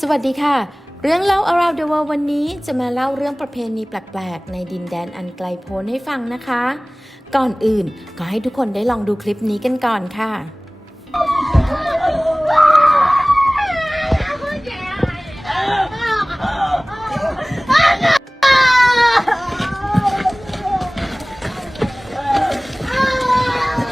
สวัสดีค่ะ เรื่องเล่า around the world วันนี้จะมาเล่าเรื่องประเพณีแปลกๆ ในดินแดนอันไกลโพ้นให้ฟังนะคะ ก่อนอื่นก็ให้ทุกคนได้ลองดูคลิปนี้กันก่อนค่ะ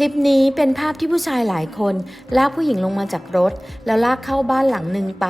ลิปนี้เป็นภาพที่ผู้ชายหลายคน ลากผู้หญิงลงมาจากรถ แล้วลากเข้าบ้านหลังหนึ่งไป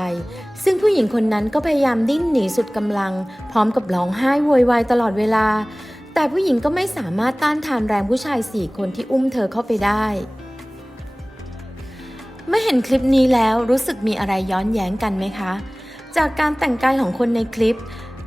ซึ่งผู้หญิงคนนั้นก็พยายามดิ้นหนีสุดกำลัง พร้อมกับร้องไห้โวยวายตลอดเวลา แต่ผู้หญิงก็ไม่สามารถต้านทานแรงผู้ชายสี่คนที่อุ้มเธอเข้าไปได้เมื่อเห็นคลิปนี้แล้วรู้สึกมีอะไรย้อนแย้งกันไหมคะ จากการแต่งกายของคนในคลิป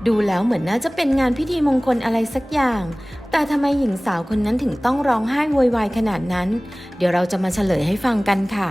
ดูแล้วเหมือนน่าจะเป็นงานพิธีมงคลอะไรสักอย่าง แต่ทำไมหญิงสาวคนนั้นถึงต้องร้องไห้โวยวายขนาดนั้น เดี๋ยวเราจะมาเฉลยให้ฟังกันค่ะ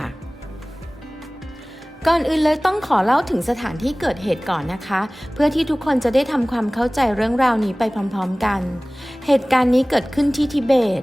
ก่อนอื่นเลยต้องขอเล่าถึงสถานที่เกิดเหตุก่อนนะคะ เพื่อที่ทุกคนจะได้ทำความเข้าใจเรื่องราวนี้ไปพร้อม ๆ กัน เหตุการณ์นี้เกิดขึ้นที่ทิเบต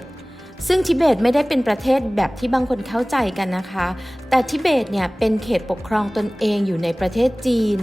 ซึ่งทิเบตไม่ได้เป็นประเทศแบบที่บางคนเข้าใจกันนะคะ แต่ทิเบตเนี่ยเป็นเขตปกครองตนเองอยู่ในประเทศจีน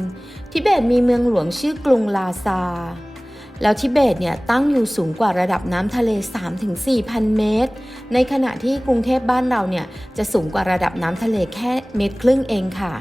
ทิเบตมีเมืองหลวงชื่อกรุงลาซา แล้วทิเบตเนี่ยตั้งอยู่สูงกว่าระดับน้ำทะเล 3-4พันเมตร ในขณะที่กรุงเทพบ้านเราเนี่ยจะสูงกว่าระดับน้ำทะเลแค่เมตรครึ่งเองค่ะ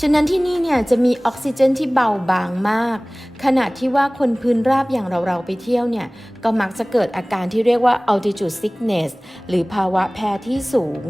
ฉะนั้นที่นี่เนี่ยจะมีออกซิเจนที่เบาบางมาก ขณะที่ว่าคนพื้นราบอย่างเราๆไปเที่ยวเนี่ยก็มักจะเกิดอาการที่เรียกว่า altitude sickness หรือภาวะแพ้ที่สูง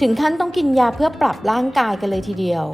ถึงขั้นต้องกินยาเพื่อปรับร่างกายกันเลยทีเดียว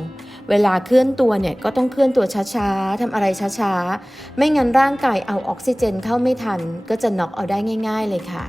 เวลาเคลื่อนตัวเนี่ยก็ต้องเคลื่อนตัวช้าๆทำอะไรช้าๆ ไม่งั้นร่างกายเอาออกซิเจนเข้าไม่ทัน ก็จะน็อกเอาได้ง่าย ๆ เลยค่ะ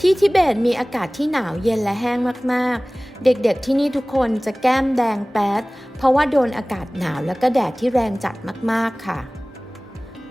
ที่ทิเบตมีอากาศที่หนาวเย็นและแห้งมากๆ เด็กๆที่นี่ทุกคนจะแก้มแดงแป๊ด เพราะว่าโดนอากาศหนาวแล้วก็แดดที่แรงจัดมากๆค่ะ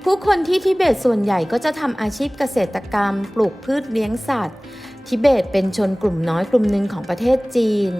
ผู้คนที่ทิเบตส่วนใหญ่ก็จะทำอาชีพเกษตรกรรม ปลูกพืชเลี้ยงสัตว์ ทิเบตเป็นชนกลุ่มน้อยกลุ่มหนึ่งของประเทศจีน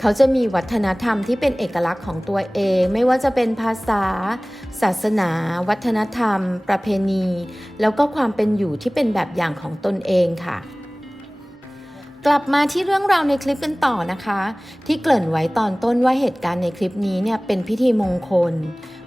เขาจะมีวัฒนธรรมที่เป็นเอกลักษณ์ของตัวเอง ไม่ว่าจะเป็นภาษา ศาสนา วัฒนธรรม ประเพณี แล้วก็ความเป็นอยู่ที่เป็นแบบอย่างของตนเองค่ะ กลับมาที่เรื่องราวในคลิปกันต่อนะคะ ที่เกริ่นไว้ตอนต้นว่าเหตุการณ์ในคลิปนี้เนี่ยเป็นพิธีมงคล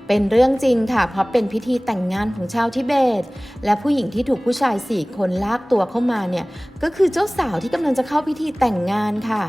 เป็นเรื่องจริงค่ะ เพราะเป็นพิธีแต่งงานของชาวทิเบต และผู้หญิงที่ถูกผู้ชายสี่คนลากตัวเข้ามาเนี่ยก็คือเจ้าสาวที่กำลังจะเข้าพิธีแต่งงานค่ะ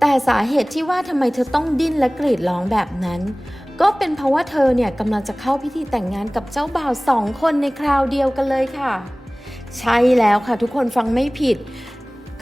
แต่สาเหตุที่ว่าทำไมเธอต้องดิ้นและกรีดร้องแบบนั้น ก็เป็นเพราะว่าเธอเนี่ยกำลังจะเข้าพิธีแต่งงานกับเจ้าบ่าวสองคนในคราวเดียวกันเลยค่ะ ใช่แล้วค่ะทุกคนฟังไม่ผิด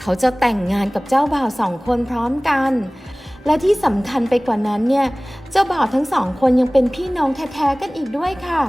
เขาจะแต่งงานกับเจ้าบ่าวสองคนพร้อมกัน และที่สำคัญไปกว่านั้นเนี่ย เจ้าบ่าวทั้งสองคนยังเป็นพี่น้องแท้ๆกันอีกด้วยค่ะ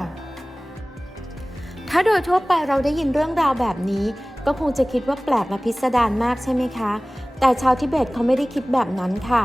ถ้าโดยทั่วไปเราได้ยินเรื่องราวแบบนี้ ก็คงจะคิดว่าแปลกและพิสดารมากใช่ไหมคะ แต่ชาวทิเบตเขาไม่ได้คิดแบบนั้นค่ะ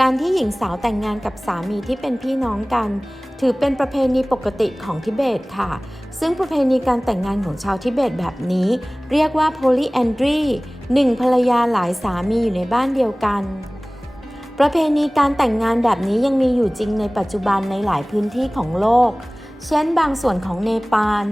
การที่หญิงสาวแต่งงานกับสามีที่เป็นพี่น้องกัน ถือเป็นประเพณีปกติของทิเบตค่ะ ซึ่งประเพณีการแต่งงานของชาวทิเบตแบบนี้ เรียกว่า polyandry หนึ่งภรรยาหลายสามีอยู่ในบ้านเดียวกัน ประเพณีการแต่งงานแบบนี้ยังมีอยู่จริงในปัจจุบันในหลายพื้นที่ของโลก เช่นบางส่วนของเนปาล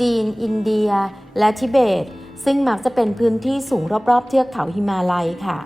จีน อินเดีย และทิเบต ซึ่งมักจะเป็นพื้นที่สูงรอบๆเทือกเขาหิมาลัยค่ะ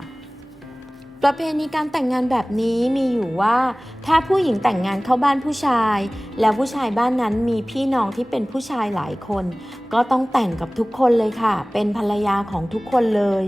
ประเพณีการแต่งงานแบบนี้มีอยู่ว่า ถ้าผู้หญิงแต่งงานเข้าบ้านผู้ชาย แล้วผู้ชายบ้านนั้นมีพี่น้องที่เป็นผู้ชายหลายคน ก็ต้องแต่งกับทุกคนเลยค่ะ เป็นภรรยาของทุกคนเลย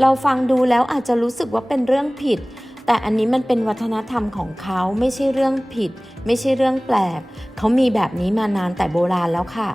เราฟังดูแล้วอาจจะรู้สึกว่าเป็นเรื่องผิด แต่อันนี้มันเป็นวัฒนธรรมของเขาไม่ใช่เรื่องผิด ไม่ใช่เรื่องแปลก เขามีแบบนี้มานานแต่โบราณแล้วค่ะ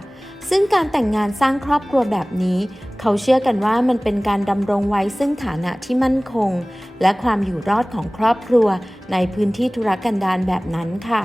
ซึ่งการแต่งงานสร้างครอบครัวแบบนี้ เขาเชื่อกันว่ามันเป็นการดำรงไว้ซึ่งฐานะที่มั่นคง และความอยู่รอดของครอบครัวในพื้นที่ธุรกันดารแบบนั้นค่ะ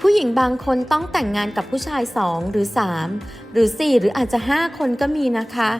ผู้หญิงบางคนต้องแต่งงานกับผู้ชาย 2 หรือ 3 หรือ 4 หรืออาจจะ 5 คนก็มีนะคะ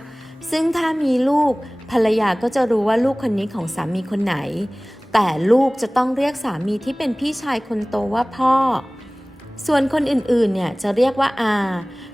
ซึ่งถ้ามีลูกภรรยาก็จะรู้ว่าลูกคนนี้ของสามีคนไหน แต่ลูกจะต้องเรียกสามีที่เป็นพี่ชายคนโตว่าพ่อ ส่วนคนอื่นๆเนี่ยจะเรียกว่าอา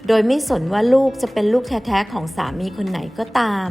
โดยไม่สนว่าลูกจะเป็นลูกแท้ๆของสามีคนไหนก็ตาม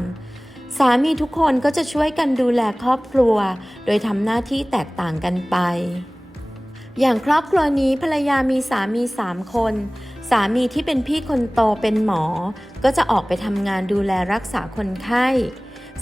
สามีทุกคนก็จะช่วยกันดูแลครอบครัว โดยทำหน้าที่แตกต่างกันไปอย่างครอบครัวนี้ภรรยามีสามีสามคน สามีที่เป็นพี่คนโตเป็นหมอ ก็จะออกไปทำงานดูแลรักษาคนไข้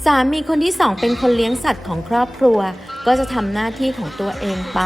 สามีคนที่สองเป็นคนเลี้ยงสัตว์ของครอบครัว ก็จะทำหน้าที่ของตัวเองไป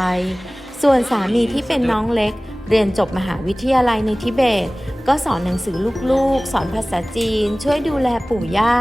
ส่วนสามีที่เป็นน้องเล็ก เรียนจบมหาวิทยาลัยในทิเบต ก็สอนหนังสือลูกๆ สอนภาษาจีน ช่วยดูแลปู่ย่า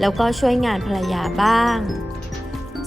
แล้วก็ช่วยงานภรรยาบ้าง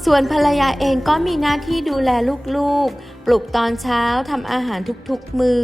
ส่วนภรรยาเองก็มีหน้าที่ดูแลลูกๆ ลุกตอนเช้าทำอาหารทุกๆมื้อ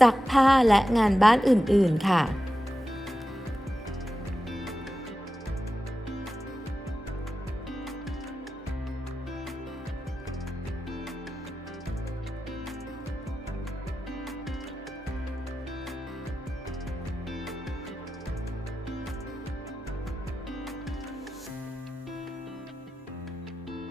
ซักผ้าและงานบ้านอื่นๆค่ะ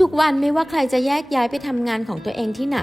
ทุกๆวันไม่ว่าใครจะแยกย้ายไปทำงานของตัวเองที่ไหน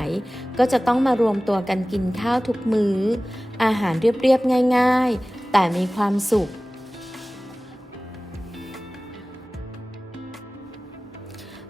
ก็จะต้องมารวมตัวกันกินข้าวทุกมือ้อ อาหารเรียบๆง่าย ๆ แต่มีความสุข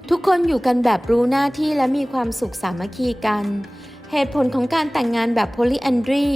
ทุกคนอยู่กันแบบรู้หน้าที่และมีความสุขสามัคคีกัน เหตุผลของการแต่งงานแบบโพลีแอนดรี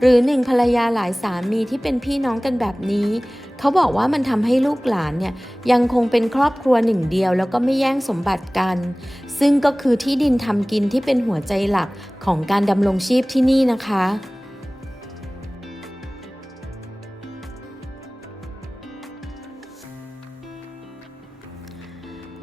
หรือหนึ่งภรรยาหลายสามีที่เป็นพี่น้องกันแบบนี้ เขาบอกว่ามันทำให้ลูกหลานเนี่ยยังคงเป็นครอบครัวหนึ่งเดียว แล้วก็ไม่แย่งสมบัติกัน ซึ่งก็คือที่ดินทำกินที่เป็นหัวใจหลักของการดำรงชีพที่นี่นะคะ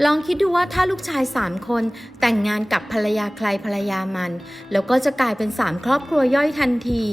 ลองคิดดูว่าถ้าลูกชาย 3 คนแต่งงานกับภรรยาใครภรรยามัน แล้วก็จะกลายเป็น 3 ครอบครัวย่อยทันที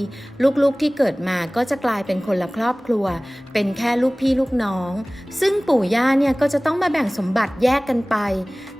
ลูกๆที่เกิดมาก็จะกลายเป็นคนละครอบครัว เป็นแค่ลูกพี่ลูกน้อง ซึ่งปู่ย่าเนี่ยก็จะต้องมาแบ่งสมบัติแยกกันไป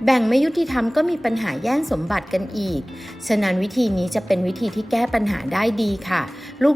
แบ่งไม่ยุติธรรมก็มีปัญหาแย่งสมบัติกันอีก ฉะนั้นวิธีนี้จะเป็นวิธีที่แก้ปัญหาได้ดีค่ะ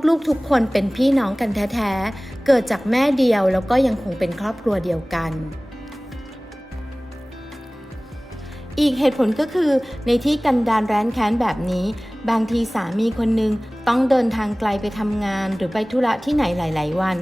ลูกๆทุกคนเป็นพี่น้องกันแท้ๆ เกิดจากแม่เดียวแล้วก็ยังคงเป็นครอบครัวเดียวกัน อีกเหตุผลก็คือในที่กันดารแร้นแค้นแบบนี้ บางทีสามีคนหนึ่งต้องเดินทางไกลไปทำงาน หรือไปธุระที่ไหนหลาย ๆ วัน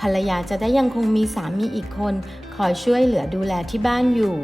ภรรยาจะได้ยังคงมีสามีอีกคน คอยช่วยเหลือดูแลที่บ้านอยู่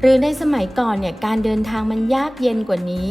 หรือในสมัยก่อนเนี่ยการเดินทางมันยากเย็นกว่านี้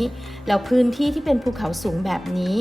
แล้วพื้นที่ที่เป็นภูเขาสูงแบบนี้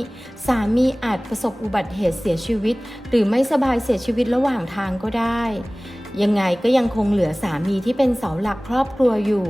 สามีอาจประสบอุบัติเหตุเสียชีวิต หรือไม่สบายเสียชีวิตระหว่างทางก็ได้ ยังไงก็ยังคงเหลือสามีที่เป็นเสาหลักครอบครัวอยู่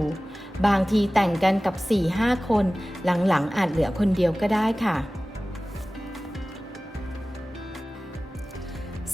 บางทีแต่งกันกับ 4-5 คน หลังๆอาจเหลือคนเดียวก็ได้ค่ะ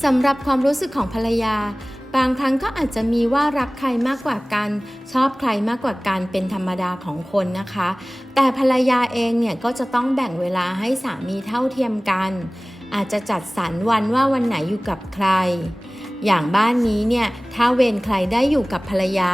สำหรับความรู้สึกของภรรยา บางครั้งก็อาจจะมีว่ารักใครมากกว่ากัน ชอบใครมากกว่ากันเป็นธรรมดาของคนนะคะ แต่ภรรยาเองเนี่ยก็จะต้องแบ่งเวลาให้สามีเท่าเทียมกัน อาจจะจัดสรรวันว่าวันไหนอยู่กับใคร อย่างบ้านนี้เนี่ยถ้าเวรใครได้อยู่กับภรรยา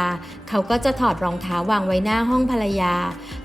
เขาก็จะถอดรองเท้าวางไว้หน้าห้องภรรยา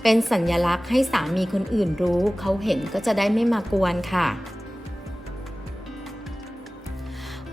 เป็นสัญลักษณ์ให้สามีคนอื่นรู้ เขาเห็นก็จะได้ไม่มากวนค่ะ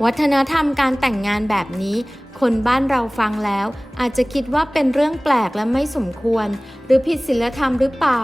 วัฒนธรรมการแต่งงานแบบนี้ คนบ้านเราฟังแล้ว อาจจะคิดว่าเป็นเรื่องแปลกและไม่สมควร หรือผิดศีลธรรมหรือเปล่า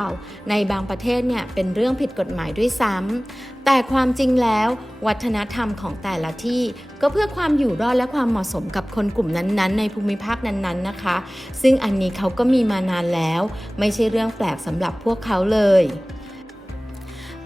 ในบางประเทศเนี่ยเป็นเรื่องผิดกฎหมายด้วยซ้ำแต่ความจริงแล้ว วัฒนธรรมของแต่ละที่ ก็เพื่อความอยู่รอดและความเหมาะสมกับคนกลุ่มนั้นๆ ในภูมิภาคนั้นๆนะคะ ซึ่งอันนี้เขาก็มีมานานแล้ว ไม่ใช่เรื่องแปลกสำหรับพวกเขาเลย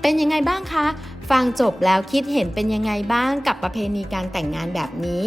เป็นยังไงบ้างคะ ฟังจบแล้วคิดเห็นเป็นยังไงบ้างกับประเพณีการแต่งงานแบบนี้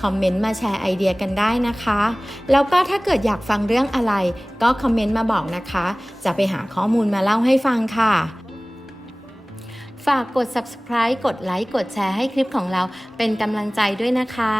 คอมเมนต์มาแชร์ไอเดียกันได้นะคะ แล้วก็ถ้าเกิดอยากฟังเรื่องอะไร ก็คอมเมนต์มาบอกนะคะ จะไปหาข้อมูลมาเล่าให้ฟังค่ะฝากกด subscribe กดไลค์กดแชร์ให้คลิปของเราเป็นกำลังใจด้วยนะคะ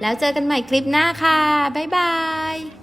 แล้วเจอกันใหม่คลิปหน้าค่ะ บ๊ายบาย